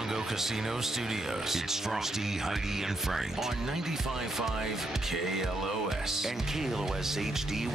Morongo Casino Studios. It's Frosty, Heidi, and Frank on 95.5 KLOS and KLOS HD1.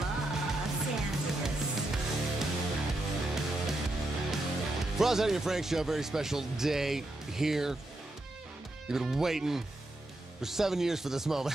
Los Angeles. Frosty Heidi and Frank show, very special day here. You've been waiting for seven years for this moment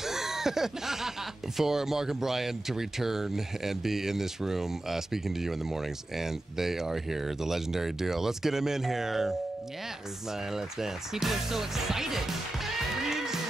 for Mark and Brian to return and be in this room uh, speaking to you in the mornings. And they are here, the legendary duo. Let's get them in here. Yes. Here's my Let's Dance. People are so excited.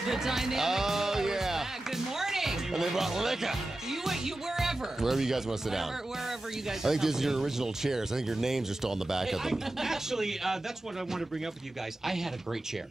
The dynamic. Oh, duo yeah. back. Good morning. And they brought liquor. You, you wherever. Wherever you guys want to sit down. Wherever, wherever you guys. I think are these are your original chairs. I think your names are still on the back of them. Actually, uh, that's what I want to bring up with you guys. I had a great chair,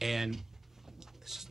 and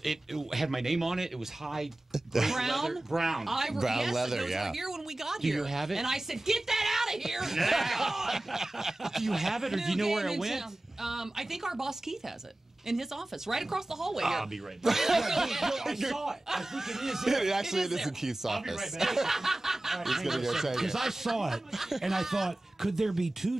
it, it had my name on it. It was high, great Brown? leather- brown. I Brown yes, leather, those yeah. were here when we got Do you have it? And I said, "Get that out of here!" do you have it, or do you know where it went? Um, I think our boss Keith has it in his office, right across the hallway. I'll here. be right back. I saw it. I think it is. there. Actually, It is it is in there. Keith's I'll be office. right back. He's going to go second. check Because it. I saw it, and I thought, could there be two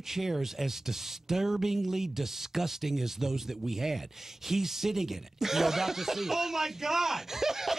chairs as disturbingly disgusting as those that we had? He's sitting in it. You're about to see it. Oh my God!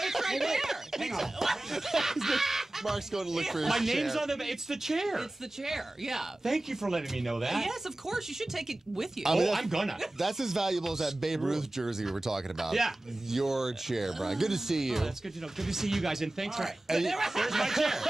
It's right there. Hang on. Mark's going to look for his My chair. name's on the. It's the chair. It's the chair. Yeah. Thank you for letting me know that. Yes, of course. You should take it with you. I mean, oh, I'm gonna. That's as valuable as that Babe Ruth jersey we were talking about. Yeah. Your chair, Brian. Good to see you. Oh, that's good to know. Good to see you guys, and thanks All for. right. You- There's my chair.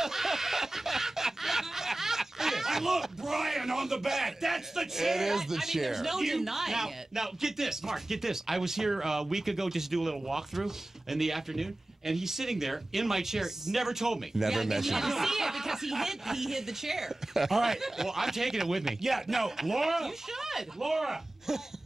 I look, Brian on the back. That's the chair. it is the I mean, chair. there's no You- denying now, it. now, get this, Mark. Get this. I was here a week ago just to do a little walkthrough in the afternoon, and he's sitting there in my chair. Never told me. Never yeah, you mentioned didn't see it because he hid he hid the chair. All right. Well, I'm taking it with me. Yeah, no. Laura. You should. Laura.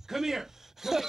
Come here. Come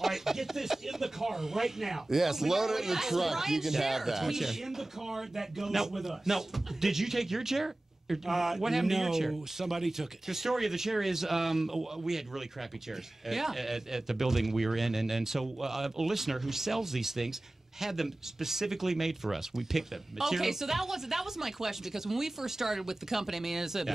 All right, get this in the car right now. Yes, load it in the That's trunk. You can chair. have that. That's He's in the car that goes No, with us. no. Did you take your chair? Uh, what happened no, to your chair? somebody took it. The story of the chair is um, we had really crappy chairs at, Yeah. at, at the building we were in, and, and so uh, a listener who sells these things had them specifically made for us. We picked them. Material. Okay, so that was that was my question because when we first started with the company, I mean, it's a Yeah.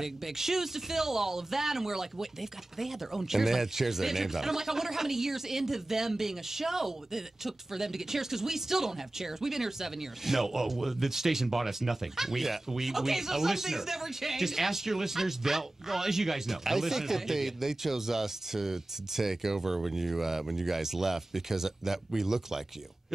big big shoes to fill, all of that, and we are like, wait, they've got they had their own chairs. And they like, had chairs that they names on And I'm like, I wonder how many years into them being a show that it took for them to get chairs because we still don't have chairs. We've been here seven years. No, oh, the station bought us nothing. We, Yeah. we, Okay, we, so a some listener. things never change. Just ask your listeners. They'll, well, as you guys know, I think that they, they chose us to, to take over when you uh, when you guys left because that we look like you.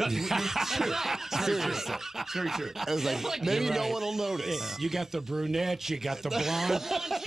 Seriously, It's very true. I was like, Like, maybe you're no right. one will notice. You got the brunette, you got the blonde.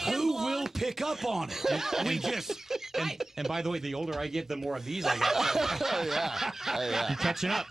Who will pick up on it? We just. Right. And by the way, the older I get, the more of these I got. Oh yeah, oh yeah. Catching up.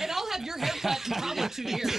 And I'll have your haircut in probably two years.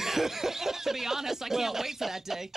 to be honest, I can't wait for that day.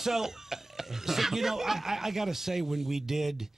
So, so you know, I, I, I got to say, when we did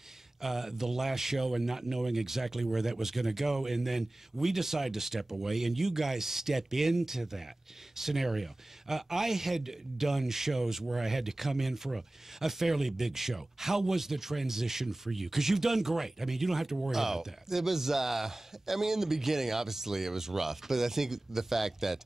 uh, the last show and not knowing exactly where that was going to go, and then we decide to step away, and you guys step into that scenario. Uh, I had done shows where I had to come in for a, a fairly big show. How was the transition for you? Because you've done great. I mean, you don't have to worry Oh, about that. it was. Uh, I mean, in the beginning, obviously, it was rough. But I think the fact that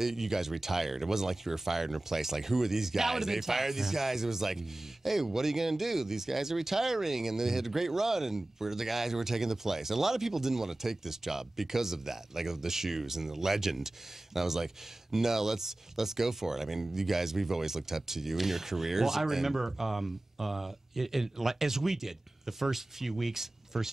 you guys retired, it wasn't like you were fired and replaced. Like, who are these guys? They tough. fired these guys. It was like, hey, what are you gonna do? These guys are retiring, and they had a great run, and we're the guys who were taking the place. And a lot of people didn't want to take this job because of that, like of the shoes and the legend. And I was like, no, let's let's go for it. I mean, you guys, we've always looked up to you in your careers. Well, I remember um, uh, it, it, as we did the first few weeks, first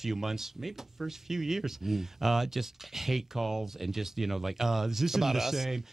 few months, maybe first few years, uh, just hate calls and just you know like uh, this isn't About the us? same.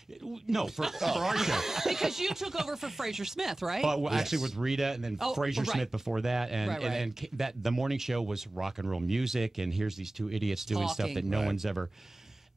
No, for, for our show. Because you took over for Frazer Smith, right? But well, actually with Rita and then Oh, Frazer right. Smith before that, and Right, and, right. and ca- that the morning show was rock and roll music, and here's these two idiots doing stuff that no Right. one's ever,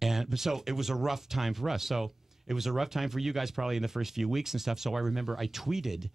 and so it was a rough time for us. So it was a rough time for you guys probably in the first few weeks and stuff. So I remember I tweeted.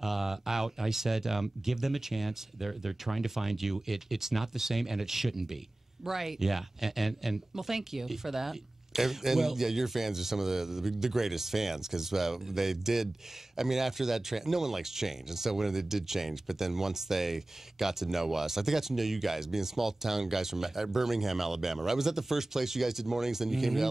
Uh, out, I said, um, "Give them a chance. They're they're trying to find you. It it's not the same, and it shouldn't be. right. Yeah, and and, and Well, thank you for that. And, and Well- yeah, your fans are some of the the, the greatest fans because uh, they did. I mean, after that, tra- no one likes change, and so when they did change, but then once they got to know us, like they got to know you guys, being small town guys from uh, Birmingham, Alabama, right? Was that the first place you guys did mornings? Then you came to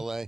LA,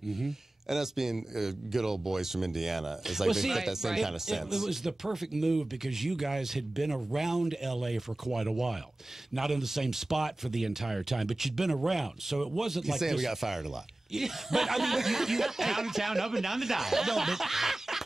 And us being uh, good old boys from Indiana, it's like Well, they see, got that same right. kind of It, sense. it was the perfect move because you guys had been around LA for quite a while. Not in the same spot for the entire time, but you'd been around. So it wasn't He's like saying this, we got fired a lot. But I mean, you, you, Town to town, up and down the dial. no, but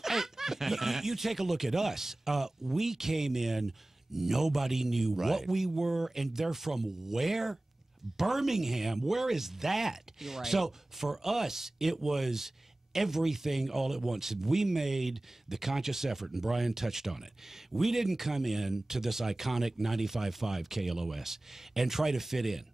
hey, you, you- you take a look at us. Uh, we came in, nobody knew what we were, and they're from where? Birmingham. Where is that? Right. So for us, it was everything all at once. And we made the conscious effort, and Brian touched on it. We didn't come in to this iconic 95.5 KLOS and try to fit in.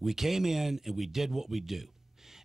We came in and we did what we do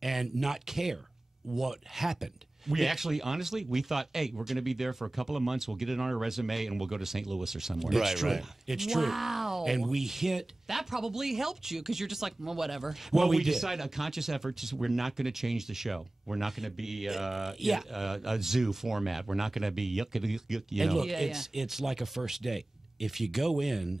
and not care what happened. We actually, honestly, we thought, hey, we're going to be there for a couple of months. We'll get it on our resume, and we'll go to St. Louis or somewhere. Right, true. right. It's true. Wow. And we hit. That probably helped you because you're just like, well, whatever. Well, Well, we, we decided a conscious effort. To, we're not going to change the show. We're not going to be uh, Yeah. uh, a zoo format. We're not going to be yuck, yuck, yuck, you and know. look, Yeah, it's it's like a first date. If you go in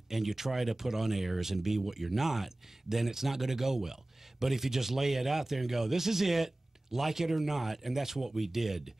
and you try to put on airs and be what you're not, then it's not going to go well. But if you just lay it out there and go, "This is it," like it or not, and that's what we did.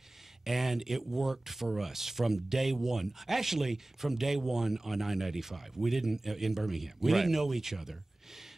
And it worked for us from day one. Actually, from day one on I-95, we didn't uh, in Birmingham. We Right. didn't know each other,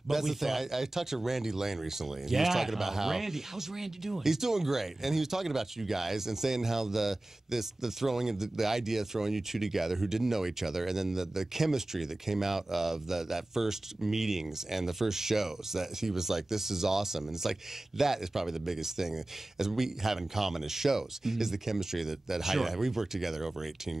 but That's the thing. I, I talked to Randy Lane recently, and he was talking about Oh, how Randy, how's Randy doing? He's doing great, and he was talking about you guys and saying how the this the throwing the, the idea of throwing you two together who didn't know each other, and then the, the chemistry that came out of the, that first meetings and the first shows that he was like, this is awesome, and it's like that is probably the biggest thing as we have in common as shows mm-hmm. is the chemistry that that Heidi we've worked together over 18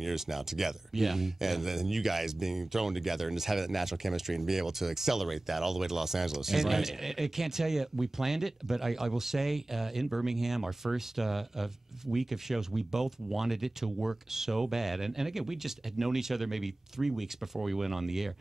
years now together, Yeah. and then you guys being thrown together and just having that natural chemistry and be able to accelerate that all the way to Los Angeles. is And, and. I, I can't tell you, we planned it, but I, I will say uh, in Birmingham, our first uh, uh, week of shows, we both wanted it to work so bad. And, and again, we just had known each other maybe three weeks before we went on the air.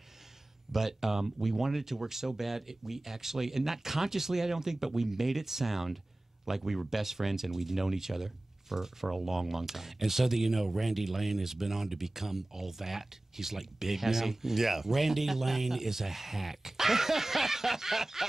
But um, we wanted it to work so bad, it, we actually, and not consciously, I don't think, but we made it sound like we were best friends and we'd known each other for, for a long, long time. And so that you know, Randy Lane has been on to become all that. He's like big Has now. he? Yeah. Randy Lane is a hack.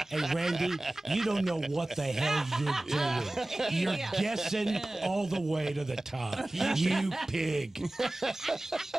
hey, Randy, you don't know what the hell you're doing. You're guessing all the way to the top. You pig.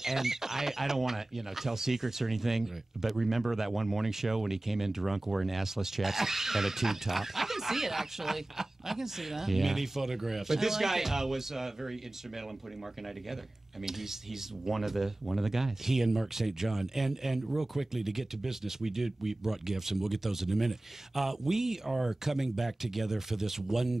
and I, I don't want to, you know, tell secrets or anything, but remember that one morning show when he came in drunk wearing assless chaps and a tube top? I can see it actually. I can see that. Yeah. Many photographs. But this like guy it. uh, was uh, very instrumental in putting Mark and I together. I mean, he's he's one of the one of the guys. he and Mark St. John. And and real quickly to get to business, we did we brought gifts, and we'll get those in a minute. Uh, we are coming back together for this one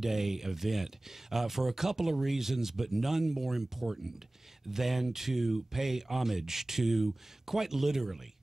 day event uh, for a couple of reasons, but none more important than to pay homage to quite literally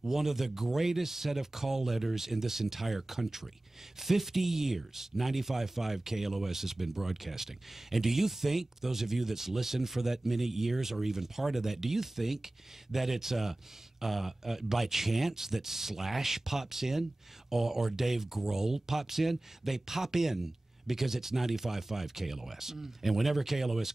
one of the greatest set of call letters in this entire country. 50 years, 95.5 KLOS has been broadcasting. And do you think, those of you that's listened for that many years or even part of that, do you think that it's uh, uh, uh, by chance that Slash pops in or, or Dave Grohl pops in? They pop in because it's 95.5 KLOS. And whenever KLOS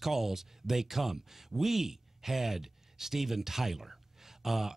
calls, they come. We had Steven Tyler. Uh,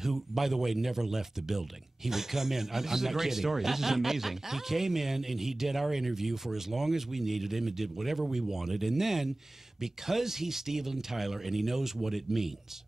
who, by the way, never left the building. He would come in. I'm, This I'm is a not great kidding. story. This is amazing. He came in and he did our interview for as long as we needed him and did whatever we wanted. And then, because he's Steven Tyler and he knows what it means,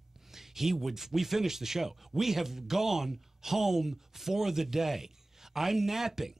he would. We finished the show. We have gone home for the day. I'm napping,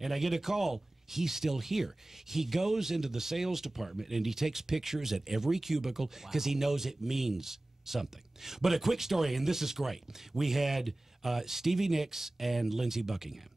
and I get a call. He's still here. He goes into the sales department and he takes pictures at every cubicle because he knows it means something. But a quick story, and this is great. We had uh, Stevie Nicks and Lindsey Buckingham.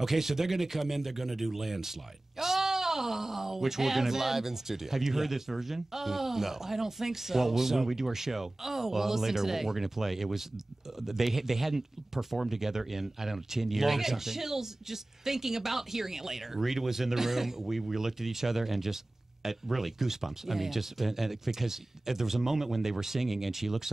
Okay, so they're going to come in. They're going to do landslide. Oh, Which we're gonna- Live in studio. Have you heard this version? Oh, No. I don't think so. Well, when, So- when we do our show Oh, we'll uh, later, today. we're going to play. It was uh, they they hadn't performed together in I don't know ten years I or get chills just thinking about hearing it later. Rita was in the room. we we looked at each other and just. Uh, really goosebumps. I mean, yeah. just and, and because uh, there was a moment when they were singing, and she looks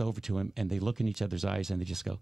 over to him, and they look in each other's eyes, and they just go,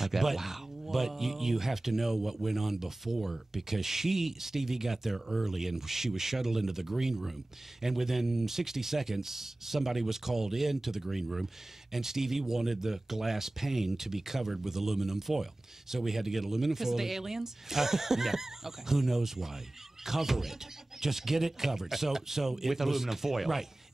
Like that. But, Wow. But you, you have to know what went on before because she, Stevie, got there early and she was shuttled into the green room. And within 60 seconds, somebody was called into the green room and Stevie wanted the glass pane to be covered with aluminum foil. So we had to get aluminum Because foil. of the aliens? Uh, yeah. Okay. Who knows why? Cover it. Just get it covered. So so it With was- aluminum foil. Right.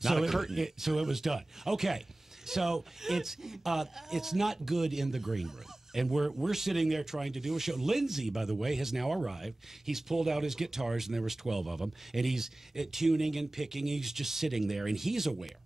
Not so a it- curtain. it- so it was done. Okay. So it's uh, it's not good in the green room. And we're we're sitting there trying to do a show. Lindsey, by the way, has now arrived. He's pulled out his guitars, and there was twelve of them, and he's uh, tuning and picking. He's just sitting there, and he's aware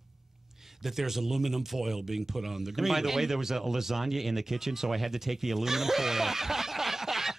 that there's aluminum foil being put on the green. And by the way, there was a, lasagna in the kitchen, so I had to take the aluminum foil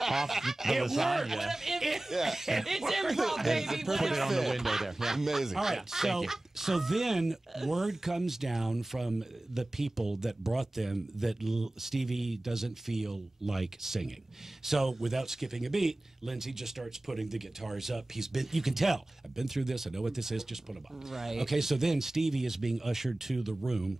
off the, the It lasagna. worked. It's improv, baby. Put it on the window there. Yeah. Amazing. All right. so so then word comes down from the people that brought them that L- Stevie doesn't feel like singing. So without skipping a beat, Lindsey just starts putting the guitars up. He's been you can tell. I've been through this. I know what this is. Just put them up. Right. Okay, so then Stevie is being ushered to the room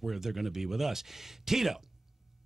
where they're going to be with us. Tito,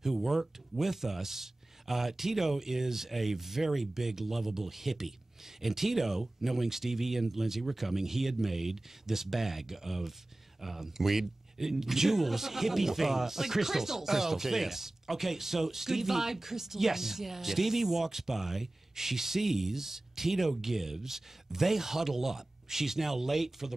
who worked with us, uh, Tito is a very big, lovable hippie. And Tito, knowing Stevie and Lindsey were coming, he had made this bag of um, Weed. jewels, hippie things. Like crystals. crystals. Oh, okay, things. yes. Okay, so Stevie. Good vibe crystals, Yes. yes. Stevie walks by. She sees Tito gives. They huddle up. She's now late for the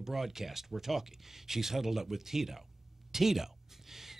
broadcast. We're talking. She's huddled up with Tito. Tito.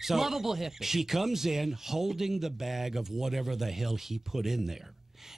So Lovable hippie. She comes in holding the bag of whatever the hell he put in there,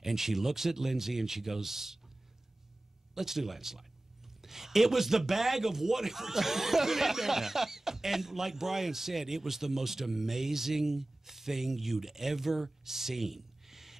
and she looks at Lindsey and she goes, "Let's do landslide." It was the bag of whatever put in there. And like Brian said, it was the most amazing thing you'd ever seen.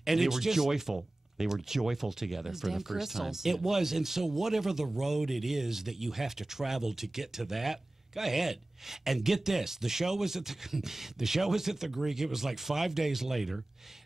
And They it's were just, joyful. They were joyful together for the first crystals. time. It was. And so, whatever the road it is that you have to travel to get to that, go ahead. And get this the show was at the, the show was at the Greek. It was like five days later.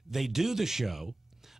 They do the show.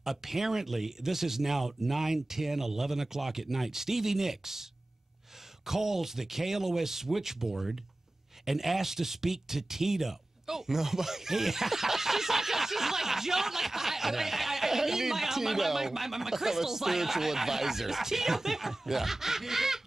Apparently, this is now 9, 10, 11 o'clock at night. Stevie Nicks calls the KLOS switchboard and asks to speak to Tito. Oh. she's like, she's like Joan. Like, I, I, I, I, I need need my, uh, my, my, my, my, my, my crystals. I'm a like, spiritual I- I- advisor. Is Tito there? Yeah.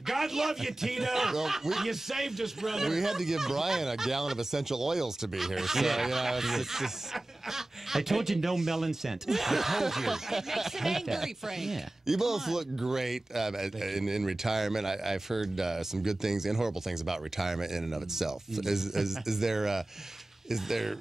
God love you, Tito. Well, we- you saved us, brother. We had to give Brian a gallon of essential oils to be here. So, you know, it's, it's just, I told you no melon scent. I told you. It makes you angry, Frank. Yeah. you both look great um, in, in retirement. I, I've heard uh, some good things and horrible things about retirement in and of itself. Is, is, is there, uh, is there,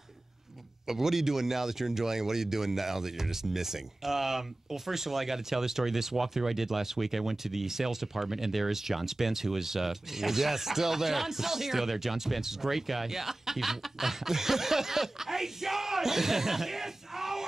what are you doing now that you're enjoying? and What are you doing now that you're just missing? Um, well, first of all, I got to tell this story. This walkthrough I did last week, I went to the sales department, and there is John Spence, who is uh, yes, still there. John's still here. still there. John Spence is a great guy. Yeah. He's, Hey, John! it's our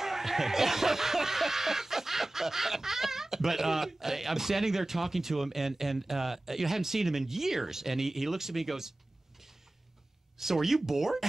but uh, I- I'm standing there talking to him, and and uh, you know, I haven't seen him in years, and he, he looks at me and goes, "So are you bored?"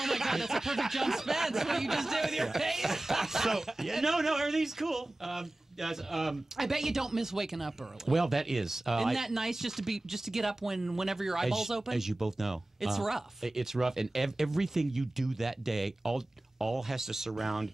Oh my God, that's a perfect John Spence. What you just did with your face. so yeah, no, no, everything's cool. Um, um, I bet you don't miss waking up early. well, that is. Uh, Isn't I- that nice just to be just to get up when whenever your eyeballs as, open? as you both know, It's uh, rough. It's rough, and ev- everything you do that day, all all has to surround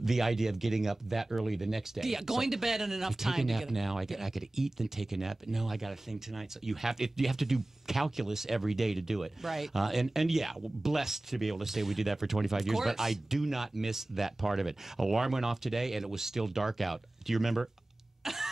the idea of getting up that early the next day. yeah, going to bed in enough Take a time to nap get now. I got I got to eat, then take a nap. But no, I got a thing tonight. So you have to you have to do calculus every day to do it. Right. Uh, and and yeah, blessed to be able to say we did that for 25 years. But. I do not miss that part of it. Alarm went off today, and it was still dark out. Do you remember?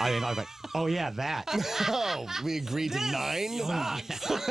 I, mean, I was like, oh yeah, that. Oh, we agreed to nine?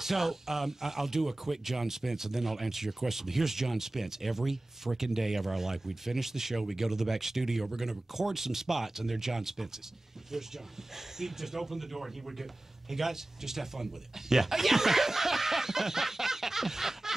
So um, I- I'll do a quick John Spence, and then I'll answer your question. Here's John Spence. Every freaking day of our life, we'd finish the show, we go to the back studio, we're going to record some spots, and they're John Spence's. Here's John. He'd just open the door, and he would go, "Hey guys, just have fun with it." Yeah.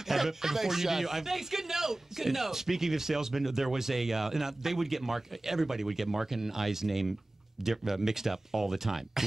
And be- before Thanks, you John. knew, I've, Thanks. Good note. Good note. Speaking of salesmen, there was a, uh, and, uh, they would get Mark, everybody would get Mark and I's name di- uh, mixed up all the time.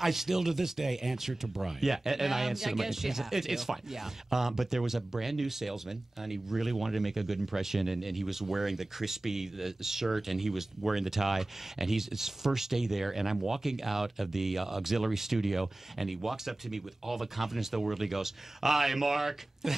I still to this day answer to Brian. Yeah, and, and I Yeah, answered I him. guess you it's, have it's, it's to. fine. Yeah. Um, but there was a brand new salesman, and he really wanted to make a good impression, and, and he was wearing the crispy the shirt, and he was wearing the tie, and he's it's first day there, and I'm walking out of the uh, auxiliary studio, and he walks up to me with all the confidence in the world. He goes, "Hi, Mark." and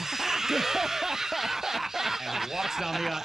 walks down the, uh,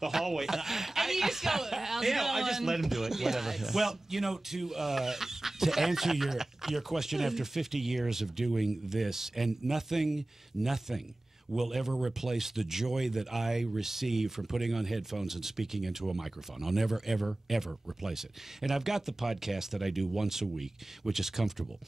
the hallway. And I, And you just go, how's it you I just going?" let him do it. Yeah, Whatever. it's- Well, you know, to uh, to answer your your question, after 50 years of doing this, and nothing, nothing will ever replace the joy that I receive from putting on headphones and speaking into a microphone. I'll never, ever, ever replace it. And I've got the podcast that I do once a week, which is comfortable.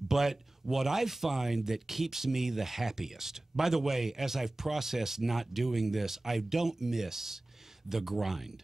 But what I find that keeps me the happiest, by the way, as I've processed not doing this, I don't miss the grind.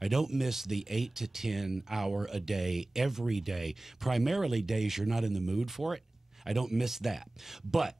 I don't miss the eight to 10 hour a day, every day, primarily days you're not in the mood for it. I don't miss that. But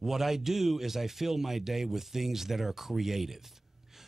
what I do is I fill my day with things that are creative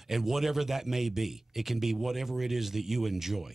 and whatever that may be. It can be whatever it is that you enjoy.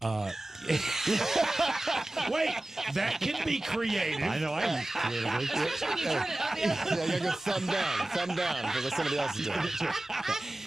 Uh, wait, that can be creative. I know I use creative. Especially you turn. Yeah, thumb down, thumb down, because that's somebody else's doing.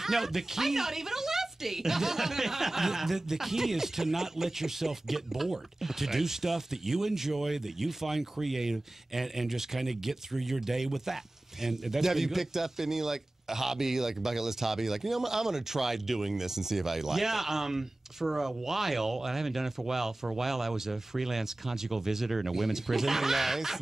no, the key. I'm not even allowed. 50. the, the, the, key is to not let yourself get bored, to do stuff that you enjoy, that you find creative, and, and just kind of get through your day with that. And that's Have you good. picked up any like hobby, like bucket list hobby? Like, you know, I'm, I'm going to try doing this and see if I like yeah, it. Yeah. Um, for a while, I haven't done it for a while. For a while, I was a freelance conjugal visitor in a women's prison. nice,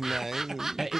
nice. It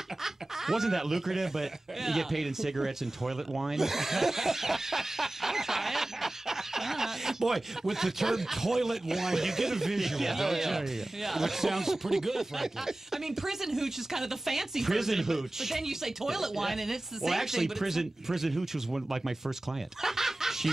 wasn't that lucrative, but you get paid in cigarettes and toilet wine. Try it. boy with the term toilet wine you get a visual Yeah, yeah, yeah. Yeah. which sounds pretty good frankly I mean, prison hooch is kind of the fancy Prison version, hooch. But, then you say toilet wine, and it's the Well, same actually, thing. but it's prison prison hooch was one, like my first client. She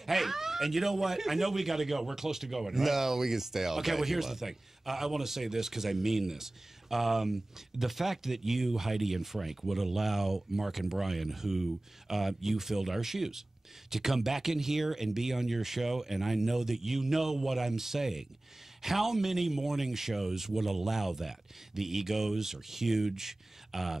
hey and you know what i know we got to go we're close to going right? No, we can stay all Okay, well, here's the thing. Uh, I want to say this because I mean this. Um, the fact that you, Heidi, and Frank would allow Mark and Brian, who uh, you filled our shoes, to come back in here and be on your show, and I know that you know what I'm saying. How many morning shows would allow that? The egos are huge. Uh,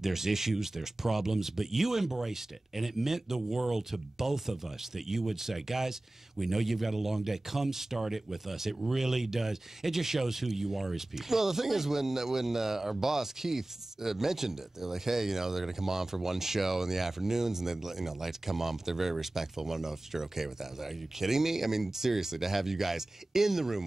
there's issues, there's problems, but you embraced it, and it meant the world to both of us that you would say, guys, we know you've got a long day. Come start it with us. It really does. It just shows who you are as people. Well, the thing is, when when uh, our boss Keith uh, mentioned it, they're like, "Hey, you know, they're going to come on for one show in the afternoons, and they'd you know like to come on, but they're very respectful. Want to know if you're okay with that?" Like, "Are you kidding me? I mean, seriously, to have you guys in the room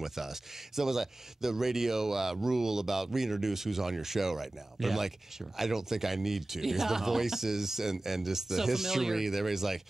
with us." So it was like the radio uh, rule about reintroduce who's on your show right now. But I'm like, sure. I don't think I need to because the voices and and just the So history. familiar. Everybody's like.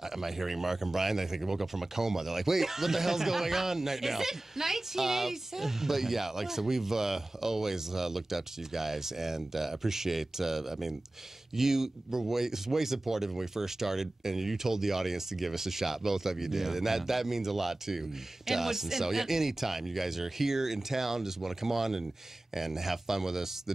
Am I hearing Mark and Brian? They think they woke up from a coma. They're like, "Wait, what the hell's going on right now?" Is it 1987? but yeah, like so, we've uh, always uh, looked up to you guys and uh, appreciate. Uh, I mean, you were way, way supportive when we first started, and you told the audience to give us a shot. Both of you did, and that that means a lot too to And us. what's- And so, and- yeah, anytime you guys are here in town, just want to come on and and have fun with us, the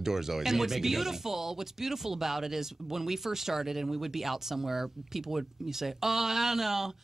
door's always And open. what's make it easy. beautiful, what's beautiful about it is when we first started and we would be out somewhere, people would you say, "Oh, I don't know."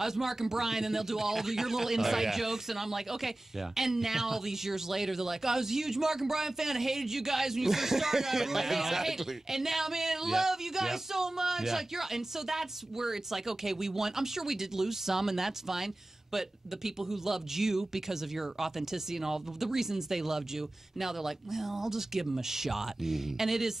I was Mark and Brian, and they'll do all of your little oh, inside yeah. jokes, and I'm like, okay. Yeah. And now, all these years later, they're like, I was a huge Mark and Brian fan. I hated you guys when you first started. I really hated- Exactly. And now, man, I love you guys Yeah. so much. Yeah. Like you're, and so that's where it's like, okay, we won. I'm sure we did lose some, and that's fine. But the people who loved you because of your authenticity and all the reasons they loved you, now they're like, well, I'll just give them a shot. Mm-hmm. And it is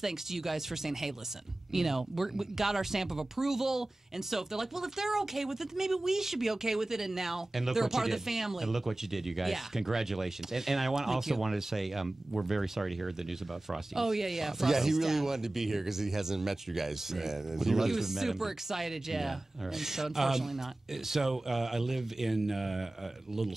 thanks to you guys for saying, hey, listen, you know, we're, we got our stamp of approval. And so if they're like, well, if they're okay with it, then maybe we should be okay with it. And now and look they're a part of the family. And look what you did, you guys. Yeah. Congratulations. And, and I want, also you. wanted to say um, we're very sorry to hear the news about Frosty. oh, yeah, yeah. yeah, he really dad. wanted to be here because he hasn't met you guys. And, and he He was have met him, super excited, yeah. Yeah, all right. And so unfortunately not. So uh, I live in uh, a little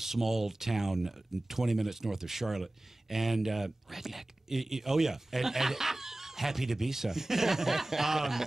small town, 20 minutes north of Charlotte, and uh, redneck. oh yeah, and, and happy to be so. um,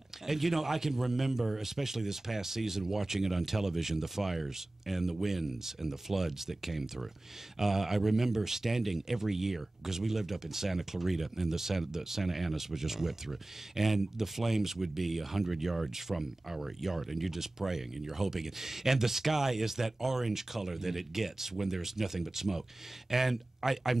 and you know, I can remember, especially this past season, watching it on television, the fires and the winds and the floods that came through. Uh, I remember standing every year because we lived up in Santa Clarita, and the Santa, the Santa Anas was just whipped through, and the flames would be hundred yards from our yard, and you're just praying and you're hoping, it, and the sky is that orange color that it gets when there's nothing but smoke, and I, I'm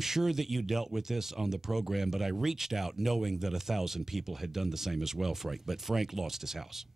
sure that you dealt with this on the program, but I reached out knowing that a thousand people had done the same as well, Frank. But Frank lost his house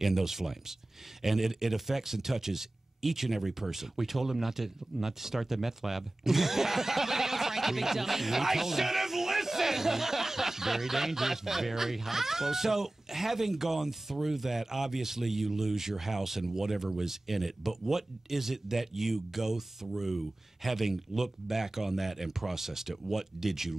in those flames, and it, it affects and touches each and every person. We told him not to not to start the meth lab. Way to go, Frank, you big dummy. I should have listened. very dangerous, very high explosive. So, having gone through that, obviously you lose your house and whatever was in it. But what is it that you go through, having looked back on that and processed it? What did you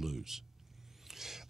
lose?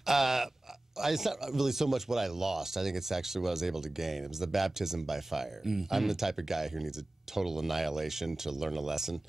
Uh, I, it's not really so much what I lost. I think it's actually what I was able to gain. It was the baptism by fire. I'm the type of guy who needs a total annihilation to learn a lesson.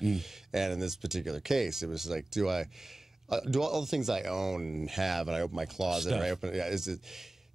And in this particular case, it was like, do I uh, do all the things I own and have, and I open my closet, or I open, yeah, is it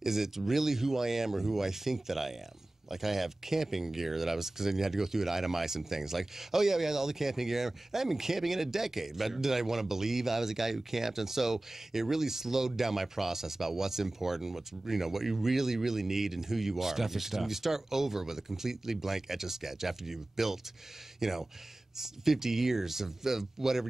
is it really who I am or who I think that I am? Like I have camping gear that I was because then you had to go through and itemize some things. Like, oh yeah, we had all the camping gear. I haven't been camping in a decade, but did I want to believe I was a guy who camped? And so it really slowed down my process about what's important, what's you know what you really really need, and who you are. Stuff you, stuff. You start over with a completely blank etch a sketch after you've built, you know. S- 50 years of, of whatever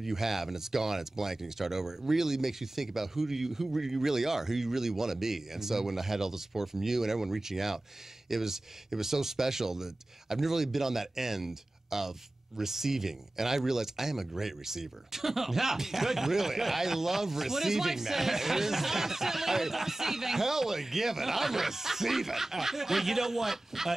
you have and it's gone it's blank and you start over. It really makes you think about who do you who you really are who you really want to be. And so mm-hmm. when i had all the support from you and everyone reaching out it was it was so special that i've never really been on that end of receiving and i realized i am a great receiver yeah, good. really i love What his receiving wife that says. It is- Constantly receiving. hell with giving i'm receiving Well, you know what? Uh,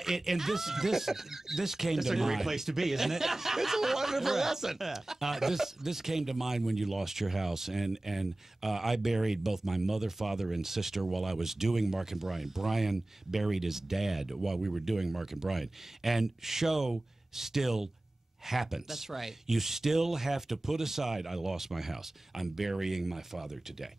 it, and this this this came That's to a great place to be, isn't it? it's a wonderful lesson Uh, this this came to mind when you lost your house, and and uh, I buried both my mother, father, and sister while I was doing Mark and Brian. Brian buried his dad while we were doing Mark and Brian, and show still happens. That's right. You still have to put aside. I lost my house. I'm burying my father today.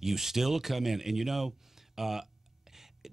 You still come in, and you know. Uh,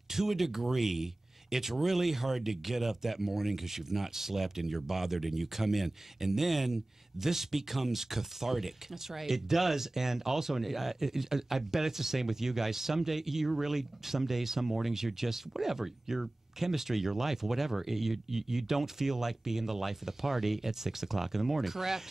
to a degree, it's really hard to get up that morning because you've not slept and you're bothered, and you come in, and then this becomes cathartic. That's right. It does, and also, and I, I- I bet it's the same with you guys. Some day, you really, some days, some mornings, you're just whatever your chemistry, your life, whatever. You, you you don't feel like being the life of the party at six o'clock in the morning, Correct.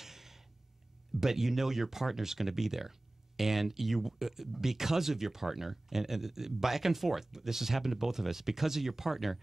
but you know your partner's going to be there, and you uh, because of your partner, and, and back and forth. This has happened to both of us because of your partner.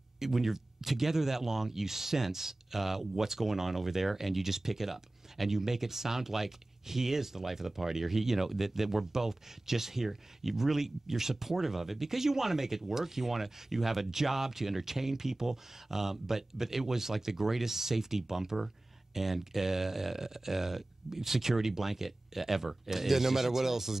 When you're together that long, you sense uh, what's going on over there, and you just pick it up, and you make it sound like he is the life of the party, or he, you know, that, that we're both just here. You really, you're supportive of it because you want to make it work. You want to, you have a job to entertain people, um, but but it was like the greatest safety bumper and uh, uh, uh, security blanket ever. yeah, no just- matter what else is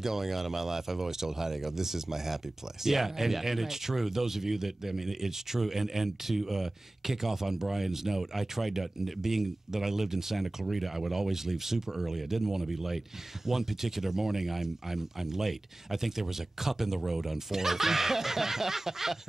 going on in my life i've always told heidi I go this is my happy place Yeah, Right. and, Yeah. and it's Right. true. Those of you that I mean, it's true. And and to uh, kick off on Brian's note, I tried to. Being that I lived in Santa Clarita, I would always leave super early. I didn't want to be late. One particular morning, I'm I'm I'm late. I think there was a cup in the road on 405.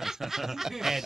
and,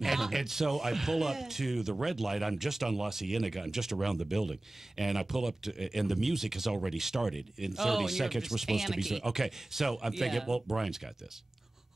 and, and so I pull up to the red light. I'm just on La Cienega. I'm just around the building, and I pull up to, and the music has already started. In 30 Oh, seconds, we're supposed to be. Okay, so I'm thinking, Yeah. well, Brian's got this.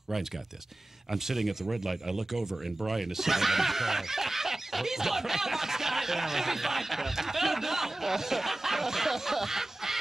Brian's got this. I'm sitting at the red light. I look over, and Brian is sitting in his car. He's going, "Yeah, Mark's got it. It'll be fine." Oh, no.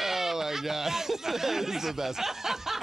Oh my God, this is the best.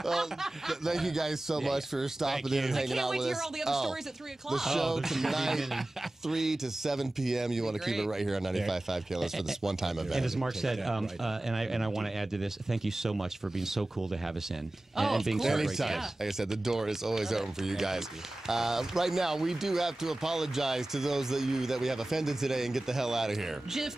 Well, th- thank you guys so much for stopping in and you. I hanging can't out wait with to us. hear all the other Oh, stories at 3 o'clock. The show there's tonight, many. 3 to 7 p.m. You want to keep it right here on 95.5 KLOS for this one-time event. And as Mark said, um, uh, and I and I want to add to this, thank you so much for being so cool to have us in and, Oh, and being so course. great Anytime. guys. Like I said, the door is always open for you guys. Uh, right now, we do have to apologize to those that you that we have offended today and get the hell out of here. Jif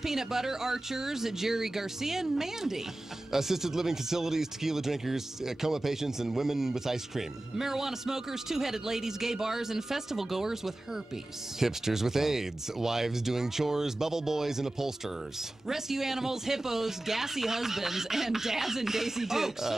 Peanut Butter Archers, Jerry Garcia, and Mandy. Assisted living facilities, tequila drinkers, uh, coma patients, and women with ice cream. Marijuana smokers, two headed ladies, gay bars, and festival goers with herpes. Hipsters with AIDS, wives doing chores, bubble boys, and upholsterers. Rescue animals, hippos, gassy husbands, and dads and Daisy Dukes.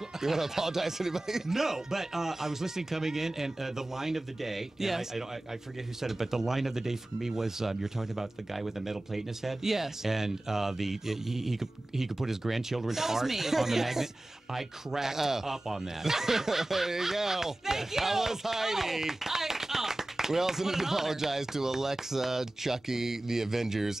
You want to apologize to anybody? No, but uh, I was listening coming in, and uh, the line of the day. Yes. I, I, don't, I, I forget who said it, but the line of the day for me was um, you're talking about the guy with the metal plate in his head. Yes. And uh, the he, he could he could put his grandchildren's art me. on the Yes. magnet. I cracked up on that. there you go. Thank you. That was Heidi. Oh, I, oh. We also What need to an honor. apologize to Alexa, Chucky, the Avengers,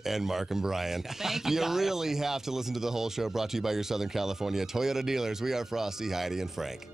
and Mark and Brian. Thank you, guys. really have to listen to the whole show brought to you by your Southern California Toyota dealers. We are Frosty, Heidi, and Frank.